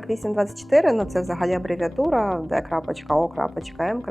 4824 ну це взагалі абревіатура D.O.М.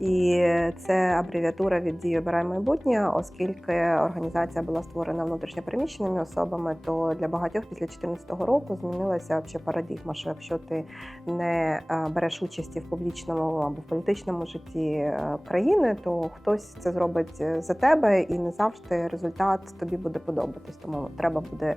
І це абревіатура від дії «Обирай майбутнє, оскільки організація була створена внутрішньопереміщеними особами, то для багатьох після 2014 року змінилася взагалі парадигма, що якщо ти не береш участі в публічному або в політичному житті е, країни, то хтось це зробить е, за тебе, і не завжди результат тобі буде подобатись. Тому треба буде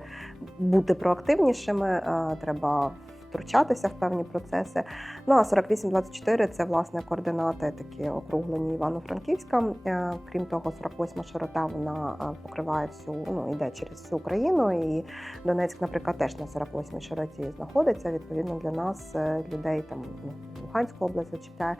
бути проактивнішими, е, треба втручатися в певні процеси. Ну а 48-24 – це власне координати такі округлені Івано-Франківська. Е, Крім того, 48 широта вона е, покриває всю, ну йде через всю Україну. І Донецьк, наприклад, теж на 48 широті знаходиться. Відповідно для нас, е, людей там ну, Луганську область зачіпляє.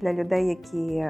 Для людей, які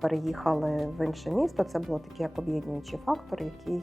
переїхали в інше місто, це було такий як об'єднуючий фактор, який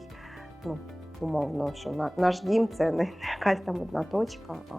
ну умовно, що наш дім це не якась там одна точка. а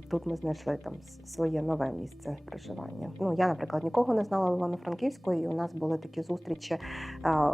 Тут ми знайшли там своє нове місце проживання. Ну я, наприклад, нікого не знала в Івано-Франківську, і у нас були такі зустрічі е,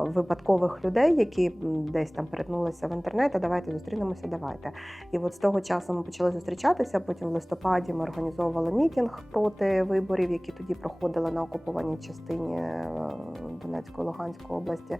випадкових людей, які десь там перетнулися в інтернет. «А Давайте зустрінемося, давайте. І от з того часу ми почали зустрічатися. Потім в листопаді ми організовували мітинг проти виборів, які тоді проходили на окупованій частині е, Донецької Луганської області.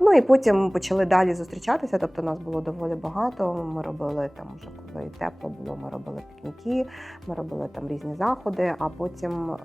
Ну і потім почали далі зустрічатися. Тобто нас було доволі багато. Ми робили там вже коли тепло було. Ми робили пікніки, ми робили там різні заходи. А потім, е,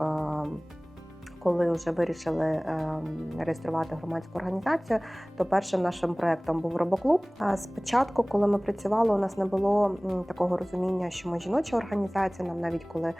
коли вже вирішили е, реєструвати громадську організацію, то першим нашим проєктом був робоклуб. Спочатку, коли ми працювали, у нас не було такого розуміння, що ми жіноча організація. Нам навіть коли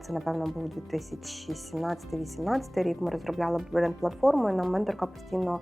це напевно був 2017-2018 рік, ми розробляли бренд-платформу, і нам менторка постійно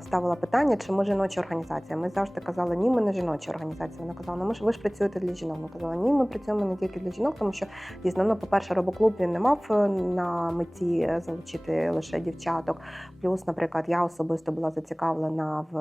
ставила питання, чи ми жіноча організація. Ми завжди казали, ні, ми не жіноча організація. Вона казала, ну ми ж ви ж працюєте для жінок. Ми казала, ні, ми працюємо не тільки для жінок, тому що дійсно, ну, по-перше, робоклуб він не мав е, на меті е, залучити лише дівчаток. Плюс, наприклад, я особисто була зацікавлена в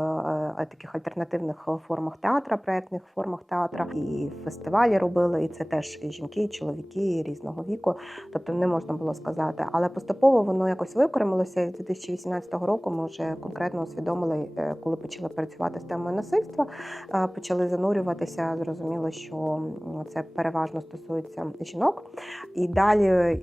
е, таких альтернативних формах театра, проектних формах театра, і фестивалі робили, і це теж і жінки, і чоловіки різного віку. Тобто не можна було сказати. Але поступово воно якось викоримилося. І з 2018 року ми вже конкретно усвідомили, е, коли почали працювати з темою насильства, е, почали занурюватися. Зрозуміло, що це переважно стосується жінок. І далі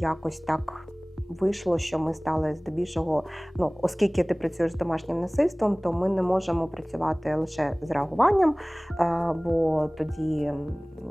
якось так. Вийшло, що ми стали здебільшого, ну оскільки ти працюєш з домашнім насильством, то ми не можемо працювати лише з реагуванням, е, бо тоді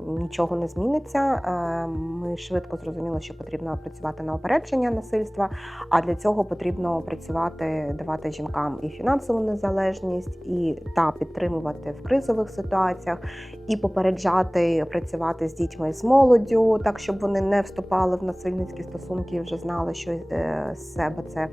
нічого не зміниться. Е, Ми швидко зрозуміли, що потрібно працювати на опередження насильства, а для цього потрібно працювати, давати жінкам і фінансову незалежність, і та підтримувати в кризових ситуаціях, і попереджати, працювати з дітьми з молоддю, так щоб вони не вступали в насильницькі стосунки і вже знали, що е, з себе це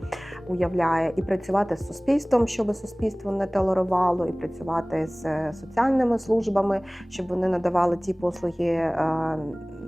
уявляє, і працювати з суспільством, щоб суспільство не толерувало, і працювати з е, соціальними службами, щоб вони надавали ті послуги. е,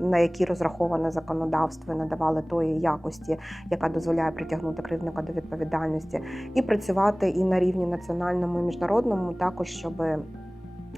На які розраховане законодавство і надавали тої якості, яка дозволяє притягнути кривдника до відповідальності, і працювати і на рівні національному і міжнародному, також щоб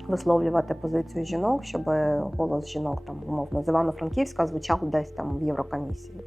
висловлювати позицію жінок, щоб голос жінок там умовно з Івано-Франківська звучав десь там в Єврокомісії.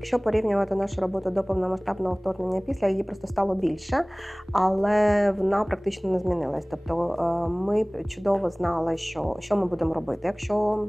Якщо порівнювати нашу роботу до повномасштабного вторгнення після, її просто стало більше, але вона практично не змінилась. Тобто е, ми чудово знали, що, що ми будемо робити, якщо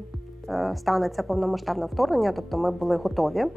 станеться повномасштабне вторгнення, тобто ми були готові е,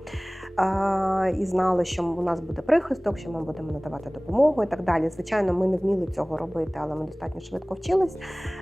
і знали, що у нас буде прихисток, що ми будемо надавати допомогу і так далі. Звичайно, ми не вміли цього робити, але ми достатньо швидко вчились.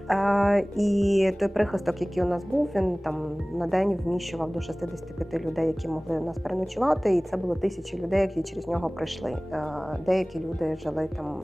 Е, І той прихисток, який у нас був, він там на день вміщував до 65 людей, які могли у нас переночувати. І це було тисячі людей, які через нього пройшли. Е, Деякі люди жили там.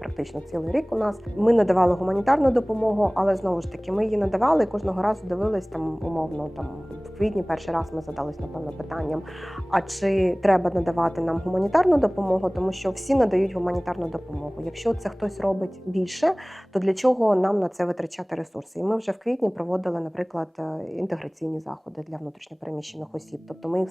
Практично цілий рік у нас ми надавали гуманітарну допомогу, але знову ж таки ми її надавали кожного разу дивились там умовно. Там в квітні перший раз ми задались напевно питанням: а чи треба надавати нам гуманітарну допомогу, тому що всі надають гуманітарну допомогу. Якщо це хтось робить більше, то для чого нам на це витрачати ресурси? І ми вже в квітні проводили, наприклад, е, інтеграційні заходи для внутрішньопереміщених осіб. Тобто ми їх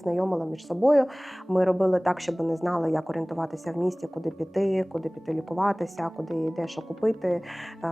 знайомили між собою. Ми робили так, щоб вони знали, як орієнтуватися в місті, куди піти, куди піти лікуватися, куди де що купити, е,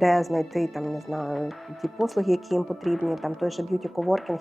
де знайти там, не знаю, ті послуги, які їм потрібні, там той же б'юті коворкінг.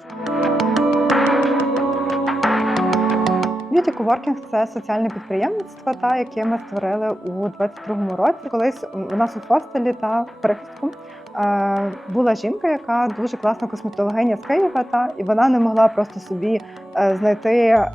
Beauty Coworking – це соціальне підприємництво, та яке ми створили у 22-му році. Колись у нас у хостелі та в прихистку е, була жінка, яка дуже класна косметологиня з Києва, та і вона не могла просто собі е, знайти,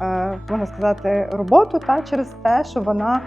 можна сказати, роботу та через те, що вона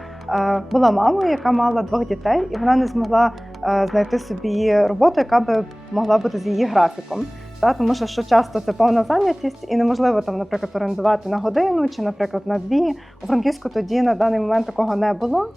була мамою, яка мала двох дітей, і вона не змогла е, знайти собі роботу, яка би могла бути з її графіком. Та, тому що, що часто це повна зайнятість, і неможливо там, наприклад, орендувати на годину чи, наприклад, на дві. У Франківську тоді на даний момент такого не було.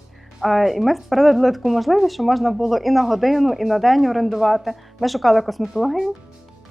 І ми створили для таку можливість, що можна було і на годину, і на день орендувати. Ми шукали косметологинь,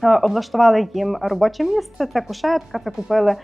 е, облаштували їм робоче місце, це кушетка, це купили е,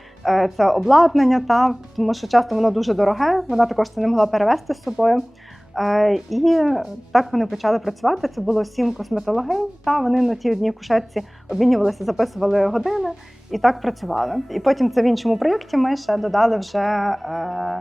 це обладнання, та, тому що часто воно дуже дороге, вона також це не могла перевезти з собою. Е, І так вони почали працювати. Це було сім косметологинь. Та вони на тій одній кушетці обмінювалися, записували години і так працювали. І потім це в іншому проєкті ми ще додали вже е,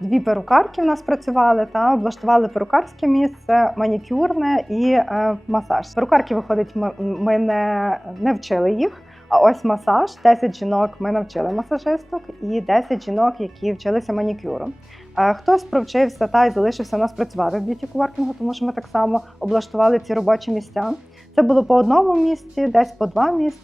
дві перукарки. В нас працювали та облаштували перукарське місце, манікюрне і е, масаж. Перукарки виходить, ми, ми не, не вчили їх. А ось масаж 10 жінок ми навчили масажисток і 10 жінок, які вчилися манікюру. Е, Хтось провчився та й залишився у нас працювати в б'юті коворкінгу, тому що ми так само облаштували ці робочі місця. Це було по одному місці, десь по два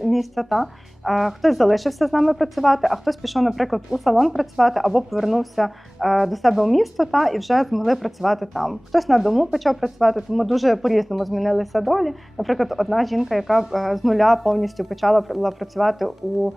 місця. Та Е, хтось залишився з нами працювати, а хтось пішов, наприклад, у салон працювати або повернувся е, до себе у місто та і вже змогли працювати там. Хтось на дому почав працювати, тому дуже по-різному змінилися долі. Наприклад, одна жінка, яка з нуля повністю почала пр- працювати у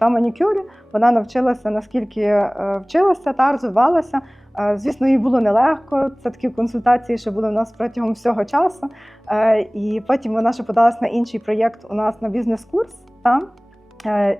та манікюрі, вона навчилася наскільки е, вчилася та розвивалася. Е, Звісно, їй було нелегко. Це такі консультації, що були в нас протягом всього часу. Е, І потім вона ще подалася на інший проєкт у нас на бізнес-курс. Та?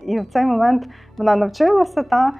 І в цей момент вона навчилася та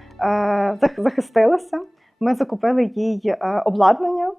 захистилася. Ми закупили їй обладнання,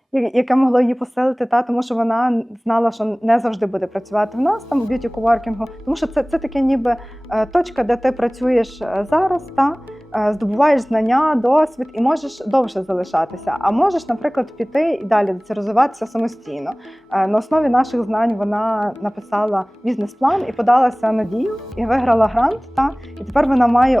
яке могло її посилити, та тому що вона знала, що не завжди буде працювати в нас там у б'юті коворкінгу, тому що це, це таке ніби е, точка, де ти працюєш е, зараз, та е, здобуваєш знання, досвід і можеш довше залишатися. А можеш, наприклад, піти і далі розвиватися самостійно. На основі наших знань вона написала бізнес-план і подалася на дію і виграла грант. Та і тепер вона має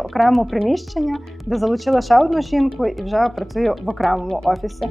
окреме приміщення, де залучила ще одну жінку і вже працює в окремому офісі.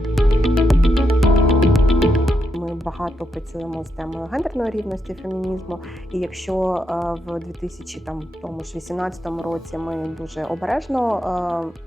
Багато працюємо з темою гендерної рівності, фемінізму. І якщо е, в 2018 році ми дуже обережно. е,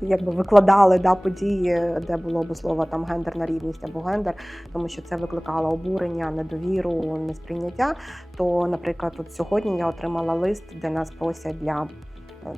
Якби викладали да, події, де було б слово там гендерна рівність або гендер, тому що це викликало обурення, недовіру, несприйняття. То, наприклад, от сьогодні я отримала лист, де нас просять для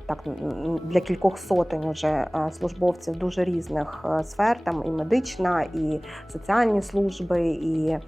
так для кількох сотень уже е, службовців дуже різних е, сфер, там і медична, і соціальні служби, і, е,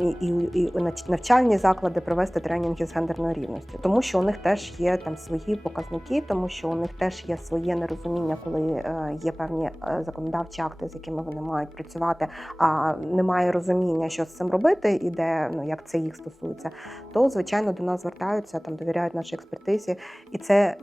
і, і, і навчальні заклади провести тренінги з гендерної рівності, тому що у них теж є там свої показники, тому що у них теж є своє нерозуміння, коли е, є певні е, законодавчі акти, з якими вони мають працювати, а немає розуміння, що з цим робити, і де ну як це їх стосується, то звичайно до нас звертаються, там довіряють нашій експертизі, і це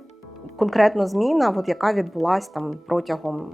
конкретно зміна, от яка відбулася там протягом.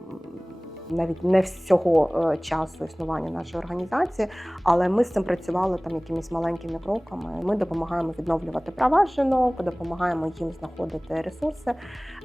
Навіть не всього е, часу існування нашої організації, але ми з цим працювали там якимись маленькими кроками. Ми допомагаємо відновлювати права жінок, допомагаємо їм знаходити ресурси.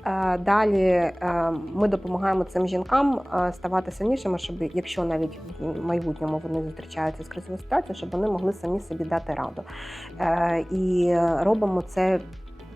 Е, Далі е, ми допомагаємо цим жінкам ставати сильнішими, щоб якщо навіть в майбутньому вони зустрічаються з кризовою ситуацією, щоб вони могли самі собі дати раду. І робимо це.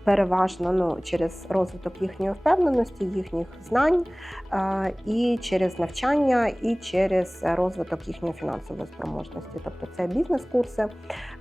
Переважно ну, через розвиток їхньої впевненості, їхніх знань е, і через навчання, і через розвиток їхньої фінансової спроможності. Тобто це бізнес-курси.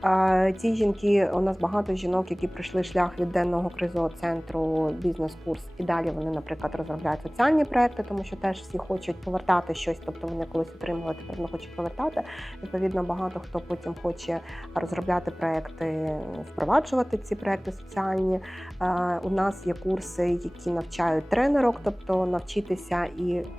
Е, Ті жінки, у нас багато жінок, які пройшли шлях від денного кризового центру, бізнес-курс, і далі вони, наприклад, розробляють соціальні проекти, тому що теж всі хочуть повертати щось, тобто вони колись отримували, тепер не хочуть повертати. Відповідно, багато хто потім хоче розробляти проекти, впроваджувати ці проекти соціальні. Е, У нас є курси, які навчають тренерок, тобто навчитися і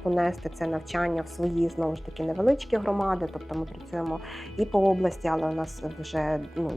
понести це навчання в свої знову ж таки невеличкі громади. Тобто ми працюємо і по області, але у нас вже ну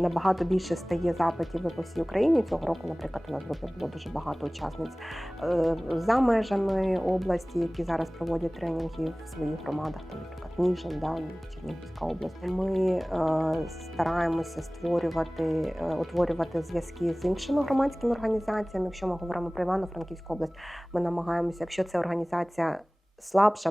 набагато більше стає запитів по всій Україні. Цього року, наприклад, у нас було дуже багато учасниць е, за межами області, які зараз проводять тренінги в своїх громадах, там, наприклад, Ніжин, да, Чернігівська область. Ми е, стараємося створювати, е, утворювати зв'язки з іншими громадськими організаціями. Якщо ми говоримо про Івано-Франківську область, ми намагаємося, якщо це організація. Слабша,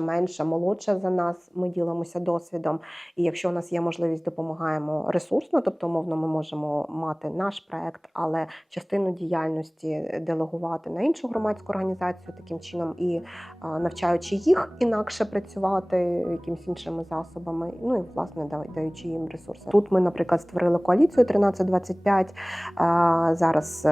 менша, молодша за нас, ми ділимося досвідом. І якщо у нас є можливість, допомагаємо ресурсно, тобто, умовно, ми можемо мати наш проект, але частину діяльності делегувати на іншу громадську організацію таким чином і навчаючи їх інакше працювати якимись іншими засобами, ну і власне даючи їм ресурси. Тут ми, наприклад, створили коаліцію 1325. А, Зараз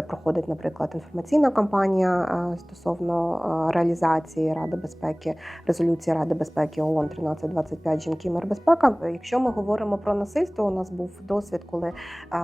проходить, наприклад, інформаційна кампанія стосовно реалізації Ради безпеки, резолюції Ради безпеки ООН 1325 жінки мир безпека. Якщо ми говоримо про насильство, у нас був досвід, коли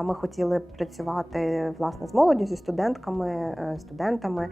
ми хотіли працювати власне з молоддю, зі студентками, е, студентами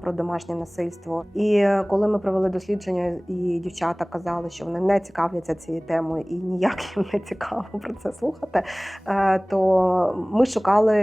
про домашнє насильство. І е, коли ми провели дослідження, і дівчата казали, що вони не цікавляться цією темою і ніяк їм не цікаво про це слухати, е, то ми шукали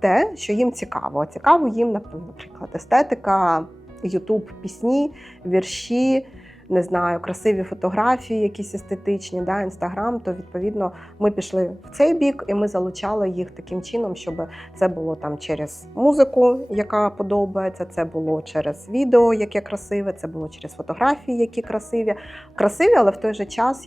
те, що їм цікаво. Цікаво їм, нап- наприклад, естетика, Ютуб, пісні, вірші. Не знаю, красиві фотографії, якісь естетичні, да, інстаграм, то відповідно ми пішли в цей бік, і ми залучали їх таким чином, щоб це було там через музику, яка подобається, це було через відео, яке красиве, це було через фотографії, які красиві. Красиві, але в той же час,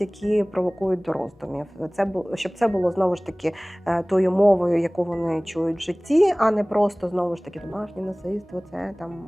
які провокують до роздумів. Це було, щоб це було знову ж таки е, тою мовою, яку вони чують в житті, а не просто знову ж таки домашнє насильство, це там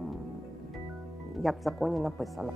як в законі написано.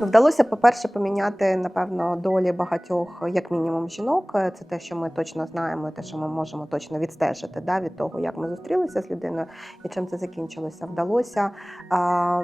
Вдалося, по-перше, поміняти напевно долі багатьох, як мінімум, жінок. Це те, що ми точно знаємо, те, що ми можемо точно відстежити да, від того, як ми зустрілися з людиною і чим це закінчилося. Вдалося а,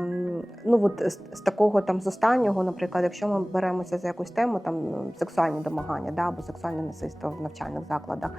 ну от з, такого там з останнього, наприклад, якщо ми беремося за якусь тему, там сексуальні домагання, да, або сексуальне насильство в навчальних закладах,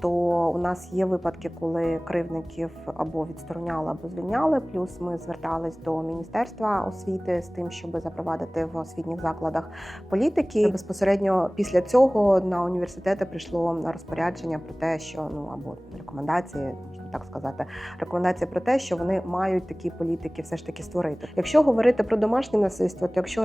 то у нас є випадки, коли кривдників або відстороняли, або звільняли. Плюс ми звертались до міністерства освіти з тим, щоб запровадити в освітніх закладах політики. Безпосередньо після цього на університети прийшло розпорядження про те, що ну або рекомендації, можна так сказати, рекомендації про те, що вони мають такі політики все ж таки створити. Якщо говорити про домашнє насильство, то якщо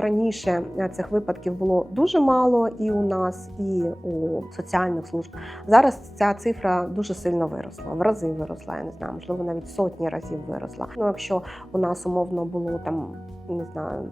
раніше е, цих випадків було дуже мало і у нас, і у соціальних служб, зараз ця цифра дуже сильно виросла, в рази виросла. Я не знаю, можливо, навіть сотні разів виросла. Ну, якщо у нас умовно було там, не знаю.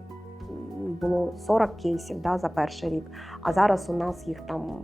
Було 40 кейсів да, за перший рік, а зараз у нас їх там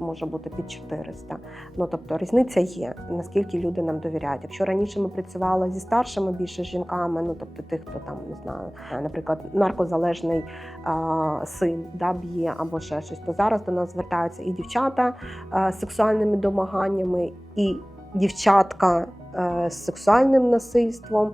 може бути під 400. Ну тобто різниця є, наскільки люди нам довіряють. Якщо раніше ми працювали зі старшими більше жінками, ну тобто тих, хто там не знаю, е, наприклад, наркозалежний а, син да, б'є або ще щось, то зараз до нас звертаються і дівчата е, з сексуальними домаганнями, і дівчатка е, з сексуальним насильством.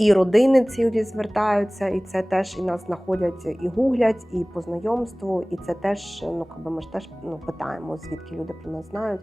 І родини цілі звертаються, і це теж і нас знаходять і гуглять, і по знайомству, і це теж ну якби ми ж теж ну питаємо, звідки люди про нас знають.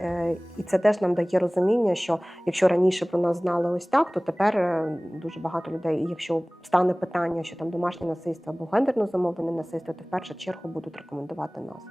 Е, І це теж нам дає розуміння, що якщо раніше про нас знали ось так, то тепер е, дуже багато людей. І якщо стане питання, що там домашнє насильство або гендерно замовлене насильство, то в першу чергу будуть рекомендувати нас.